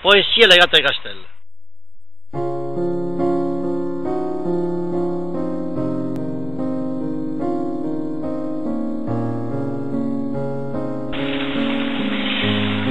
poesia legata ai castelli.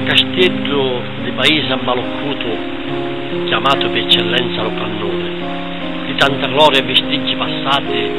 Castello di paese ammaloccuto, chiamato per eccellenza lo cannone, di tanta gloria e vestigi passati,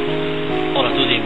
ora tu sono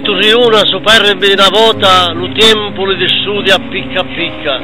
torriona superbe di una volta, lo tempolo di studi a picca a picca,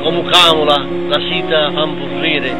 come camola, la sita fa impurrire,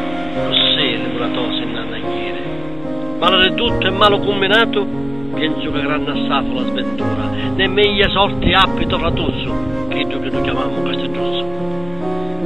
così le muratose in annagliere. Ma la ridotto e malo combinato, penso che grande assato la sventura, né meglio sorti appito fratoso, che tu che tu chiamiamo Casteggioso.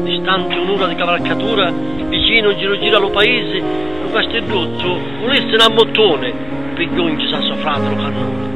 Distante un'ora di cavalcatura, vicino giro giro allo paese, lo Casteggioso volesse un ammottone, piglioni ci sa soffrato lo cannone.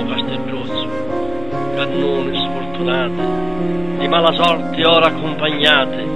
Oh Casteggioso, cannone sfortunate, di mala sorte ora accompagnate,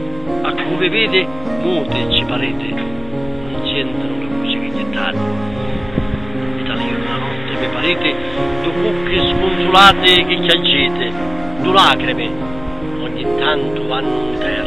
a cui vede mute ci parete, non sentono le musiche gettate. Italia una notte mi parete, due cucche sconsolate che chiaggete, due lacrime, ogni tanto vanno in terra